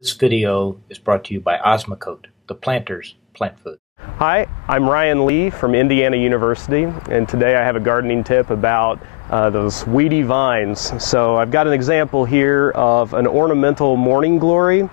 This video is brought to you by Osmocote, the planter's plant food. Hi, I'm Ryan Lee from Indiana University, and today I have a gardening tip about uh, those weedy vines. So I've got an example here of an ornamental morning glory.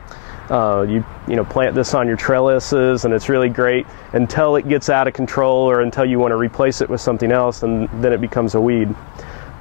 Uh, you you know plant this on your trellises, and it's really great until it gets out of control or until you want to replace it with something else, and then it becomes a weed.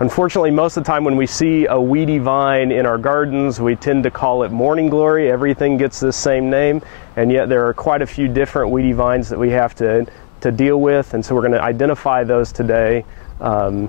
Unfortunately, most of the time when we see a weedy vine in our gardens, we tend to call it morning glory. Everything gets this same name, and yet there are quite a few different weedy vines that we have to, to deal with, and so we're going to identify those today um,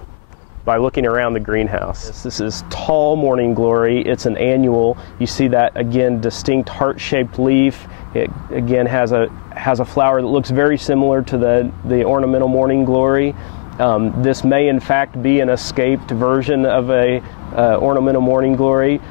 by looking around the greenhouse. This is tall morning glory. It's an annual. You see that again, distinct heart-shaped leaf. It again has a has a flower that looks very similar to the the ornamental morning glory. Um, this may in fact be an escaped version of a uh, ornamental morning glory.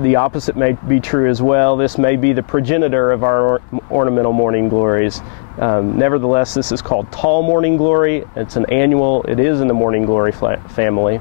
The opposite may be true as well. This may be the progenitor of our or ornamental morning glories. Um, nevertheless, this is called tall morning glory. It's an annual. It is in the morning glory family.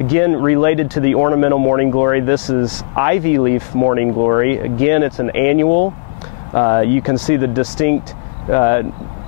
Again, related to the ornamental morning glory, this is ivy leaf morning glory. Again, it's an annual. Uh, you can see the distinct Uh,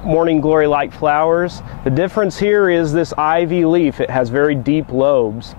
morning glory like flowers. The difference here is this ivy leaf. It has very deep lobes.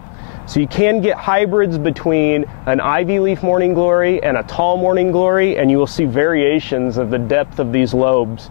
So you can get hybrids between an ivy leaf morning glory and a tall morning glory, and you will see variations of the depth of these lobes.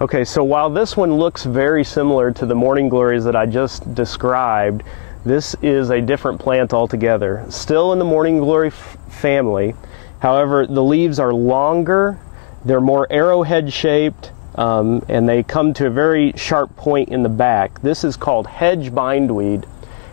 Okay, so while this one looks very similar to the morning glories that I just described, this is a different plant altogether. Still in the morning glory family. However, the leaves are longer, they're more arrowhead shaped, um, and they come to a very sharp point in the back. This is called hedge bindweed.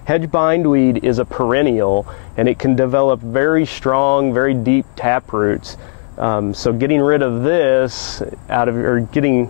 Hedge bindweed is a perennial and it can develop very strong, very deep tap roots. Um, so getting rid of this out of or getting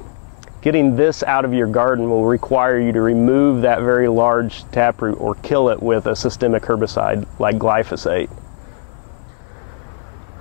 getting this out of your garden will require you to remove that very large taproot or kill it with a systemic herbicide like glyphosate.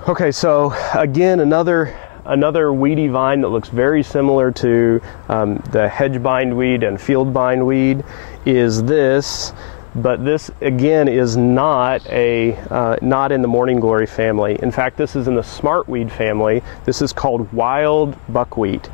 Okay, so again, another another weedy vine that looks very similar to um, the hedge bindweed and field bindweed is this but this again is not a uh, not in the morning glory family. In fact this is in the smartweed family. This is called wild buckwheat.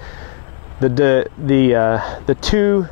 The the the, uh, the two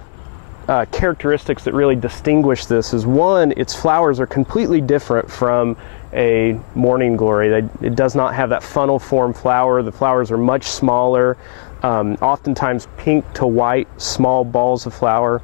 uh, characteristics that really distinguish this is one its flowers are completely different from a morning glory. it does not have that funnel form flower. The flowers are much smaller, um, oftentimes pink to white, small balls of flower.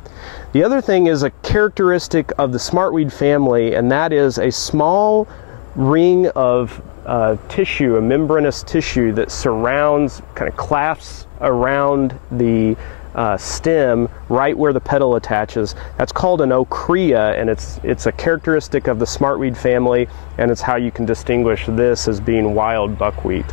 The other thing is a characteristic of the smartweed family, and that is a small ring of uh, tissue, a membranous tissue that surrounds, kind of clasps around the uh, stem right where the petal attaches. That's called an ochrea, and it's it's a characteristic of the smartweed family, and it's how you can distinguish this as being wild buckwheat.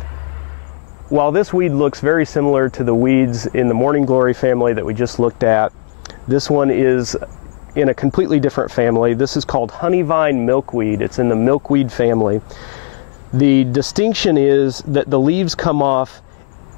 While this weed looks very similar to the weeds in the morning glory family that we just looked at, this one is in a completely different family. This is called honeyvine milkweed. It's in the milkweed family. The distinction is that the leaves come off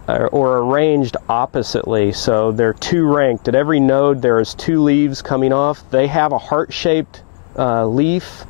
or arranged oppositely. So they're two ranked. At every node, there is two leaves coming off. They have a heart-shaped uh, leaf.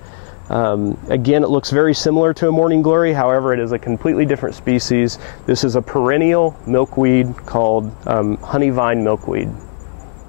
Um, again, it looks very similar to a morning glory. However, it is a completely different species. This is a perennial milkweed called um, honeyvine milkweed.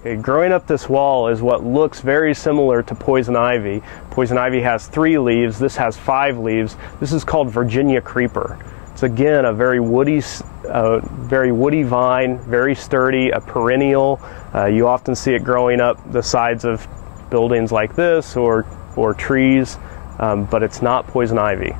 Okay, growing up this wall is what looks very similar to poison ivy. Poison ivy has three leaves. This has five leaves. This is called Virginia creeper. It's again a very woody, uh, very woody vine, very sturdy, a perennial. Uh, you often see it growing up the sides of buildings like this or or trees, um, but it's not poison ivy.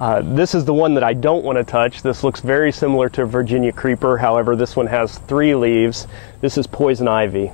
Uh, this is the one that I don't want to touch. This looks very similar to Virginia creeper. However, this one has three leaves. This is poison ivy.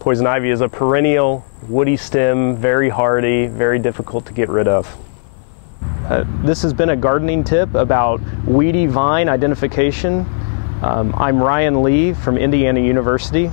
Poison ivy is a perennial, woody stem, very hardy, very difficult to get rid of. Uh, this has been a gardening tip about weedy vine identification. Um, I'm Ryan Lee from Indiana University.